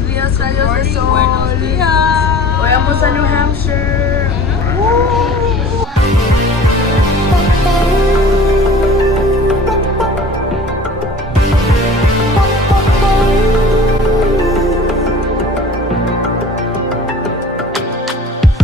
Buenos días, rayos de sol. Buenos días. Hoy vamos a New Hampshire.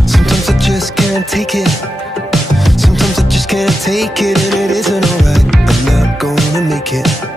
Sometimes I just can't take it. Sometimes I just can't take it, and it isn't alright. I'm not gonna make it.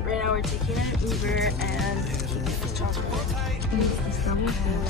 And right now we're taking an Uber and.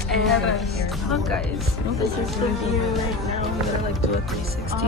And look guys, this is the view right now. I'm gonna like do a 360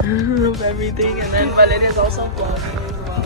turn of everything and then Valeria's also vlogging as well.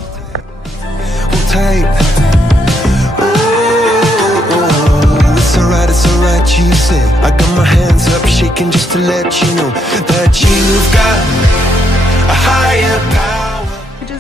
Hold tight. Oh, it's alright, it's alright, you said. I got my hands up, shaking just to let you know that you've got a higher power.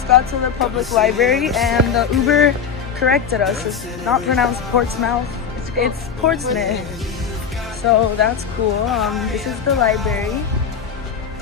Got to the public library and the Uber corrected us. It's not pronounced Portsmouth, it's Portsmouth. So that's cool. Um, this is the library.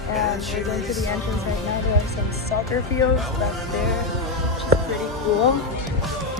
And we're going to the entrance right now. There are some soccer fields back there, which is pretty cool.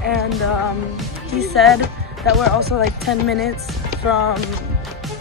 And um, he said that we're also like 10 minutes from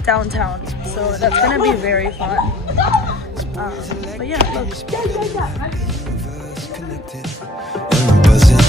downtown. So that's gonna be very fun. Um, but yeah, look. Connected. And I'm buzzing.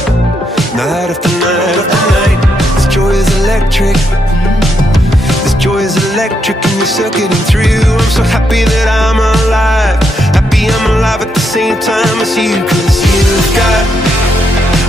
Night after night after night. This joy is electric. Mm. This joy is electric and you're circuiting through. I'm so happy that I'm alive. Happy I'm alive at the same time as you. Cause you've got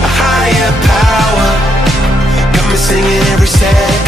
a higher power. Got me singing every second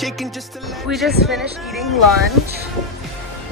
shaking just to let We just finished eating lunch,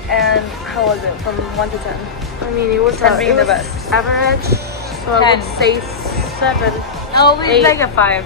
and how was it from one to ten? I mean, it was Ten a- being the best. Average. So I would Ten. say seven. No, Eight. like a five.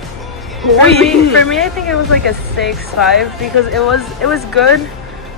For me, for me, I think it was like a six, five because it was it was good,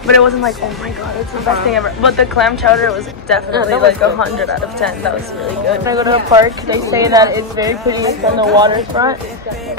but it wasn't like oh my god, it's the best uh-huh. thing ever. But the clam chowder was definitely Yeah, was like a hundred out of ten. That was really good. When I go to a park, they say that it's very pretty from the waterfront,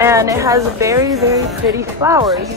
and it has very very pretty flowers.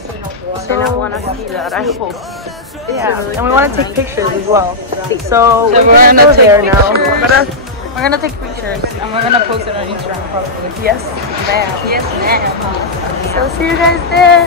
So I want to see that. I hope. Yeah, and we want to take pictures as well. So, we're, we're gonna, gonna go take there now. pictures. We're gonna- uh, We're gonna take pictures and we're gonna post it on Instagram probably. yes, ma'am. Yes, ma'am. So see you guys there.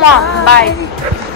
Bye. quieres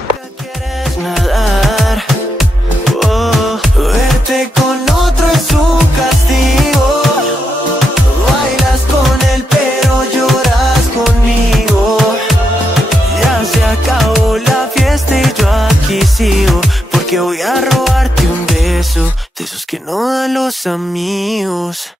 no los amigos.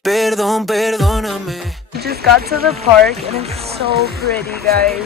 Perdón, perdóname. We just got to the park and it's so pretty, guys.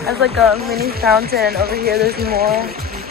There's like a mini fountain over here. There's more.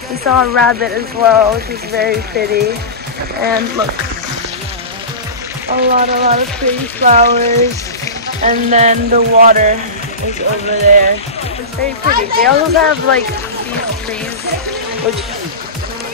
We saw a rabbit as well, which is very pretty. And look, a lot, a lot of pretty flowers. And then the water is over there. It's very pretty. They also have like these trees, which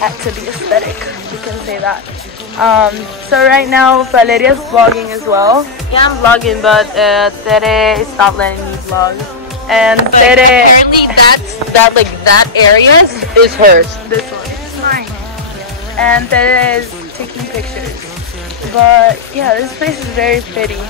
add to the aesthetic. You can say that. Um, so right now, Valeria's vlogging as well. Yeah, I'm vlogging, but uh, Tere stopped letting me vlog. And But Tere, apparently that's that like that area is hers. this one is mine. And Tere is taking pictures. But yeah, this place is very pretty.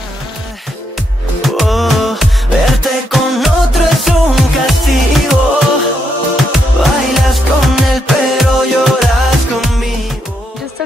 Oh,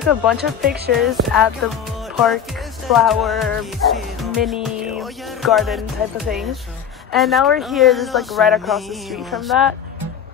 a bunch of pictures at the park flower mini garden type of thing. And now we're here, just like right across the street from that.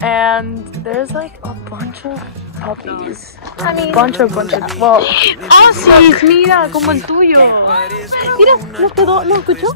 And there's like a bunch of puppies. A bunch of bunch of well ah, Aussies, mira, como el tuyo. Mira, nos quedó, ¿no escuchó?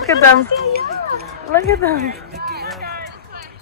look at them. Ah, look at them.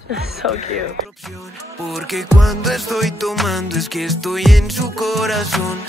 So cute. Porque cuando estoy tomando es que estoy en su corazón.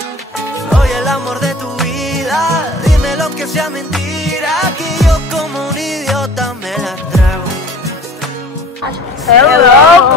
Soy el amor de tu vida, dime lo que sea mentira, que yo como un idiota me la trago. Hello.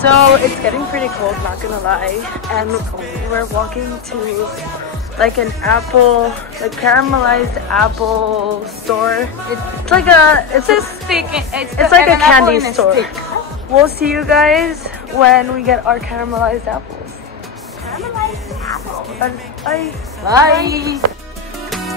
So it's getting pretty cold, not gonna lie, and we're walking to like an apple, like caramelized apple store. It's like a, it's a Stick, it's, It's like a candy store. We'll see you guys when we get our caramelized apples. Bye. Bye.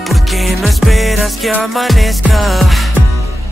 ¿Por qué no esperas que amanezca?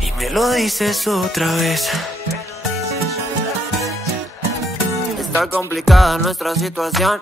Y me lo dices otra vez. Complicada nuestra situación.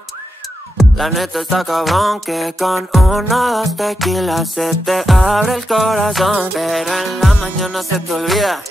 La neta está cabrón que con una dos tequilas se te abre el corazón. Pero en la mañana se te olvida.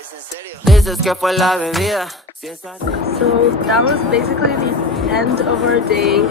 Dices que fue la bebida. So that was basically the end of our day.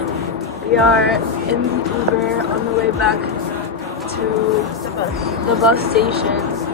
We are in the Uber on the way back to the bus, the bus station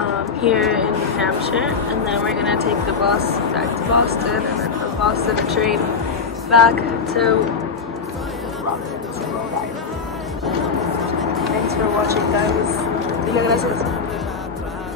um, here in New Hampshire, and then we're gonna take the bus back to Boston, and then from Boston train back to. Thanks for watching, guys. Gracias.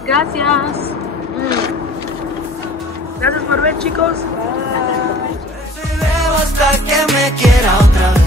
Gracias. Mm. Gracias por ver, chicos. Bye.